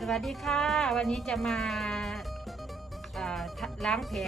สวัสดีค่ะ วันนี้จะมาล้างแผล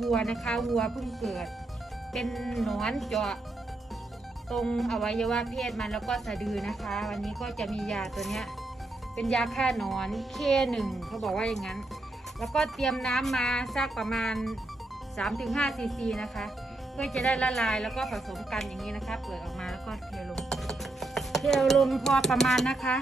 วัวนะคะวัวเพิ่งเกิด เป็นหนอนเจาะตรงอวัยวะเพศมันแล้วก็สะดือนะคะ วันนี้ก็จะมียาตัวเนี้ยเป็นยาฆ่าหนอนเคหนึ่งเขาบอกว่าอย่างนั้น แล้วก็เตรียมน้ำมาสักประมาณ 3-5ซีซีนะคะ เพื่อจะได้ละลายแล้วก็ผสมกันอย่างนี้นะคะ เปิดออกมาแล้วก็เทลงเทลงพอประมาณนะคะ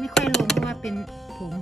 ไม่ค่อยลงเพราะว่าเป็นผง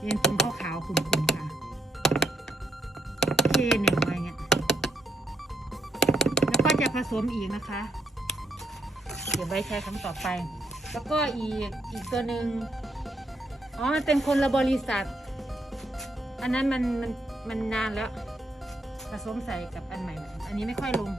เป็นผงขาวๆขุ่นๆค่ะเคหนึ่งอะไรเงี้ยแล้วก็จะผสมอีกนะคะ เดี๋ยวใบใช้ครั้งต่อไป แล้วก็อีกอีกตัวหนึ่งอ๋อมันเป็นคนละบริษัท อันนั้นมันมันมันนานแล้วผสมใส่กับอันใหม่ อันนี้ไม่ค่อยลง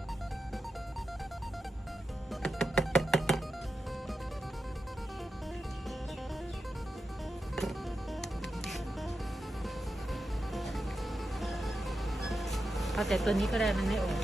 เอาแต่ตัวนี้ก็ได้มันไม่ออก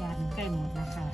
ยามันใกล้หมดแล้วค่ะ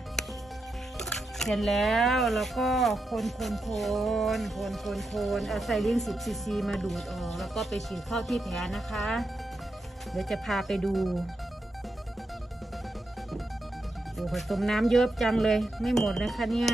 เสร็จแล้วแล้วก็คนคนคนคนคนคนเอาใส่ลิงสิบซีซีมาดูดออก แล้วก็ไปฉีดเข้าที่แผลนะคะ เดี๋ยวจะพาไปดู โอ้ผสมน้ำเยอะจังเลย ไม่หมดนะคะเนี่ย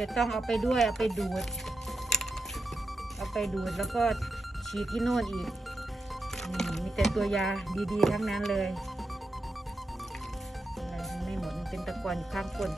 จะต้องเอาไปด้วยเอาไปดูด เอาไปดูดแล้วก็ฉีดที่โน่นอีกมีแต่ตัวยาดีๆ ทั้งนั้นเลยอะไรไม่หมดมันเป็นตะกอนอยู่ข้างก้น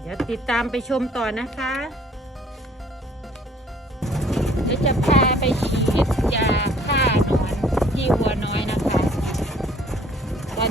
เดี๋ยวติดตามไปชมต่อนะคะเดี๋ยวจะพาไปฉีดยาฆ่าหนอนที่วัวนอน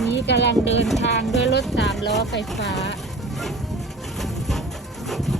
นี้กำลังเดินทางด้วยรถสามล้อไฟฟ้า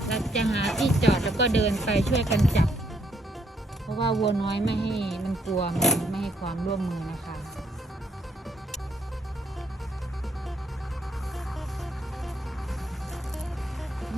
เราจะหาที่จอดแล้วก็เดินไปช่วยกันจับ เพราะว่าวัวน้อยไม่ให้มันกลัวมันไม่ให้ความร่วมมือนะคะ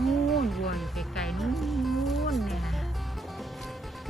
นู่นวัวอยู่ไกลๆนู่นเนี่ย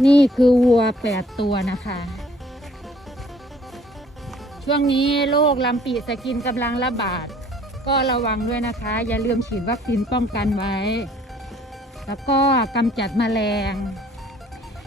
นี่คือวัวแปดตัวนะคะ ช่วงนี้โรคลำปีสกินกำลังระบาด ก็ระวังด้วยนะคะ อย่าลืมฉีดวัคซีนป้องกันไว้ แล้วก็กำจัดแมลง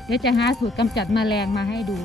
เดี๋ยวจะหาสูตรกำจัดแมลงมาให้ดู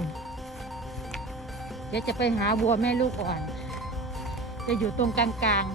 เดี๋ยวจะไปหาวัวแม่ลูกอ่อน จะอยู่ตรงกลาง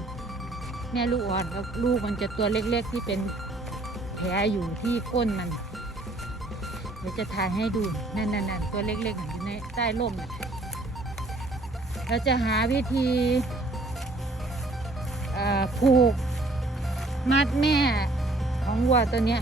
ๆ แม่ลูกอ่อนแล้วลูกมันจะตัวเล็กๆที่เป็นแผลอยู่ที่ก้นมัน เดี๋ยวจะถ่ายให้ดูนั่นๆๆตัวเล็กๆอยู่ในใต้ร่มนะ เราจะหาวิธีผูกมัดแม่ของวัวตัวเนี้ย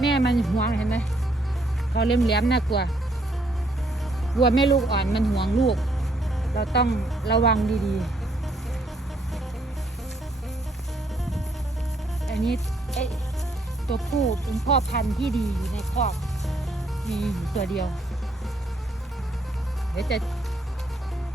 แม่มันห่วงเห็นไหมเขาเลี้ยมเลี้ยมน่ากลัววัวแม่ลูกอ่อนมันห่วงลูก เราต้องระวังดีๆ อันนี้เอ้ยตัวผู้เป็นพ่อพันธุ์ที่ดีอยู่ในครอกมีตัวเดียว เดี๋ยวจะ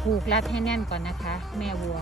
ผูกรัดให้แน่นก่อนนะคะ แม่วัว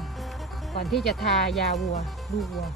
ก่อนที่จะทายาวัวลูกวัว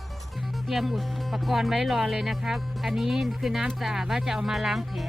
เตรียมอุปกรณ์ไว้รอเลยนะครับ อันนี้คือน้ำสะอาดว่าจะเอามาล้างแผล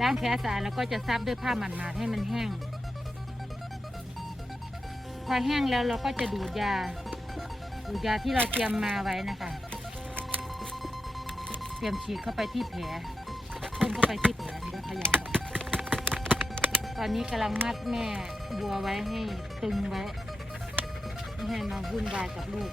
ล้างแผลสะอาดแล้วก็จะซับด้วยผ้าหมาดๆให้มันแห้ง พอแห้งแล้วเราก็จะดูดยา ดูดยาที่เราเตรียมมาไว้นะคะ เตรียมฉีดเข้าไปที่แผลพ่นเข้าไปที่แผลเดี๋ยวเขยายก่อน ตอนนี้กำลังมัดแม่บัวไว้ให้ตึงไว้ ไม่ให้มาวุ่นวายกับลูก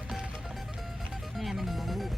แม่มันห่วงลูก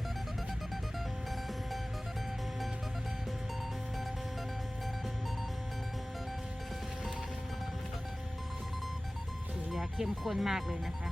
สูยาเข้มข้นมากเลยนะคะ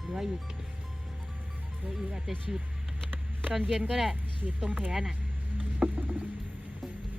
เหลืออีก เหลืออีกอาจจะฉีด ตอนเย็นก็ได้ฉีดตรงแผลน่ะ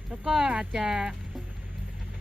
แล้วก็อาจจะ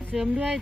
เสริมด้วย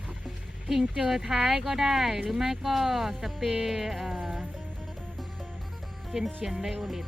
ทิงเจอท้ายก็ได้ หรือไม่ก็สเปรย์เจนเฉียนไบโอเลต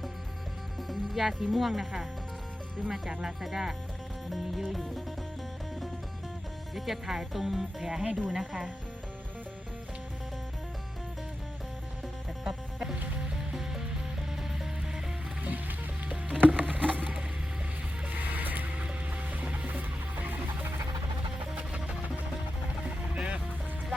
ยาสีม่วงนะคะซื้อมาจากลาซาด้ามีเยอะอยู่ เดี๋ยวจะถ่ายตรงแผลให้ดูนะคะ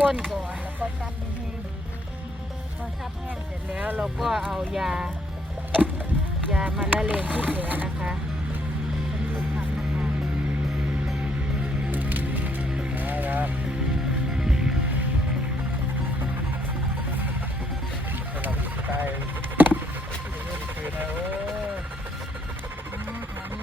ก้นก่อนแล้วก็ซับแห้งพอซับแห้งเสร็จแล้วเราก็เอายา ยามาละเลงที่แผลนะคะเป็นะคะแล้วเริ่ม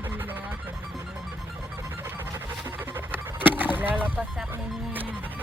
ดีแล้วนะคะ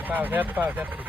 เสร็จแล้วเราก็ซับให้แห้งเปล่าแค่เปล่าแค่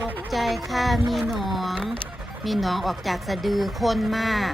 ตกใจค่ะมีหนอง มีหนองออกจากสะดือข้นมาก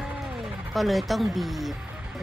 ก็เลยต้องบีบ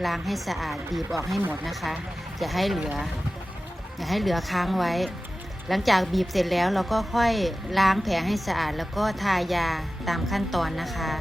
ล้างให้สะอาดบีบออกให้หมดนะคะอย่าให้เหลืออย่าให้เหลือค้างไว้ หลังจากบีบเสร็จแล้วเราก็ค่อยล้างแผลให้สะอาด แล้วก็ทายาตามขั้นตอนนะคะ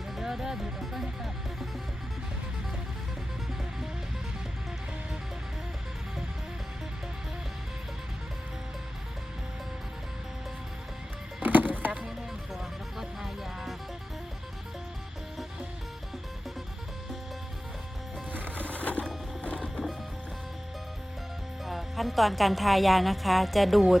ขั้นตอนการทายานะคะ จะดูด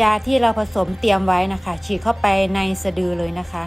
ยาที่เราผสมเตรียมไว้นะคะ ฉีดเข้าไปในสะดือเลยนะคะ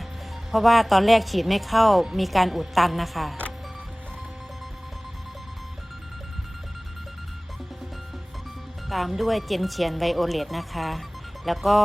เพราะว่าตอนแรกฉีดไม่เข้ามีการอุดตันนะคะ ตามด้วยเจนเชียนไวโอเลตนะคะ แล้วก็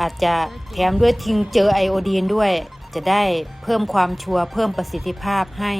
อาจจะแถมด้วยทิงเจอไอโอดีนด้วย จะได้เพิ่มความชัวร์เพิ่มประสิทธิภาพให้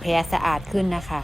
แผลสะอาดขึ้นนะคะ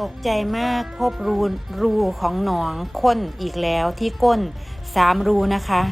ตกใจมากพบรูรูของหนองข้นอีกแล้วที่ก้นสามรูนะคะ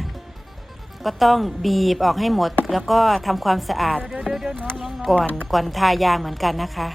ก็ต้องบีบออกให้หมด แล้วก็ทำความสะอาดเดี๋ยวเดี๋ยวเดี๋ยวน้องน้องน้องก่อนก่อนทายาเหมือนกันนะคะ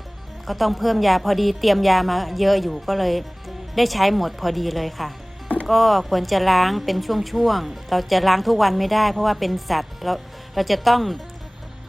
ก็ต้องเพิ่มยาพอดีเตรียมยามาเยอะอยู่ก็เลยได้ใช้หมดพอดีเลยค่ะ ก็ควรจะล้างเป็นช่วงๆเราจะล้างทุกวันไม่ได้ เพราะว่าเป็นสัตว์เราเราจะต้อง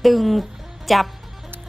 ตึงจับ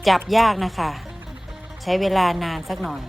จับยากนะคะ ใช้เวลานานสักหน่อย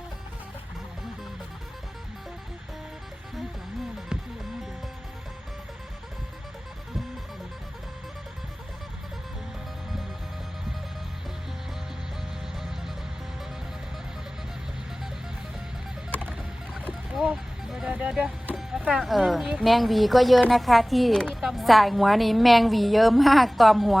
เดี๋ยวเดี๋ยวเดี๋ยวมาฟังเออนี่แมงหวีก็เยอะนะคะ ที่มีตอมหัวสายหัวนี่แมงหวีเยอะมากตอมหัว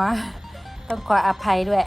ต้องขออภัยด้วย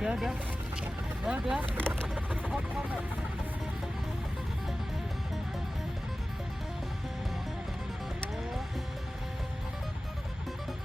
เดี๋ยวเดี๋ยวเดี๋ยวเดี๋ยวเดี๋ยวเอาเอาไป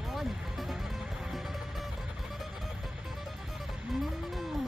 โอ้ยอืม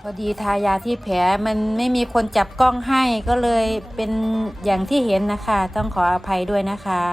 พอดีทายาที่แผลมันไม่มีคนจับกล้องให้ก็เลยเป็นอย่างที่เห็นนะคะ ต้องขออภัยด้วยนะคะ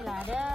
ไม่ได้อยู่หลายเด้อ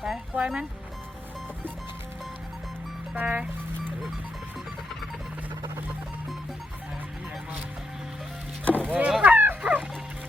ไปปล่อยมัน ไป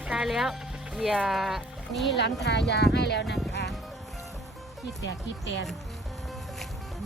ตายแล้วยานี่หลังทายาให้แล้วนะคะที่แตกที่แตน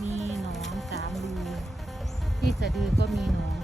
มีหนองสามรูที่สะดือก็มีหนอง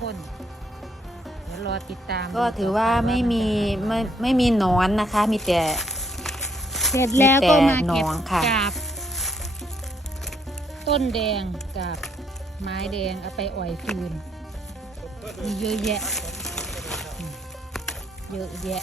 ข้นๆ เดี๋ยวรอติดตามก็ถือว่าไม่มีไม่ไม่มีหนอนนะคะ มีแต่เสร็จแล้วก็มามีแต่หนเก็บองค่ะกาบต้นแดงกับไม้แดงเอาไปอ่อยฟืนมีเยอะแยะอืมเยอะแยะ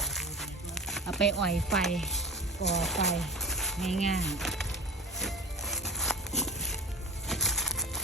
เอาไปอ่อยไฟก่อไฟง่ายๆ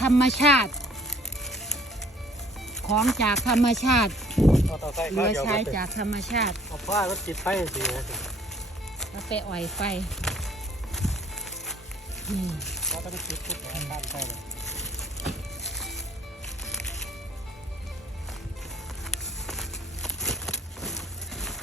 ธรรมชาติ ของจากธรรมชาติ เอาต่อใส่เหลืข้าวอเดียวใช้ไปจากธรรมชาติเอาผ้ารถจิตไฟสิแล้วไปอ่อยไฟนี่เราต้องจิตทุกอย่างบ้านไปเลย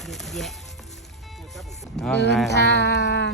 เยอะแยะเอาเดิไงนทาง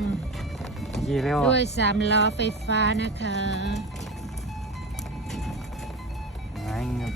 ยี่เร็วด้วยสามล้อไฟฟ้านะคะไงเงี้ย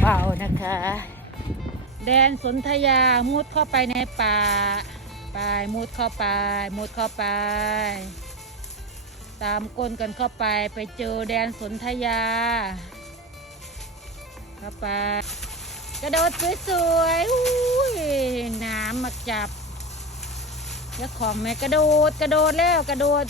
เบาๆนะคะ แดนสนธยามุดเข้าไปในป่าไปมุดเข้าไปมุดเข้าไป ตามก้นกันเข้าไปไปเจอแดนสนธยา เข้าไป กระโดดสวยๆอุ้ยน้ำมาจับแล้วของแม่กระโดดกระโดดแล้วกระโดด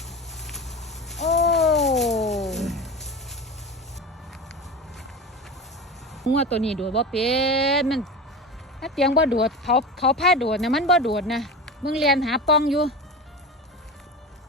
โอ้ งัวตัวนี้โดดบ่เป็นมันถ้าเตียงบ่โดดเขาเขาพาโดดนะมันบ่โดดนะมึงเรียนหาปองอยู่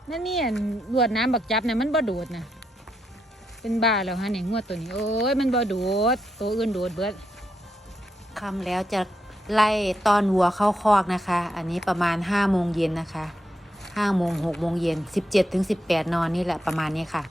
นั่นนี่อันลวดน้ำบักจับนะมันบ่โดดนะเป็นบ้าแล้วฮะเนี่ยงัวตัวนี้ โอ้ยมันบ่โดดตัวอื่นโดดเบิดคำแล้วจะไล่ตอนวัวเข้าคอกนะคะ อันนี้ประมาณ5โมงเย็นนะคะ5โมง6โมงเย็น17ถึง18นอนนี่แหละประมาณนี้ค่ะ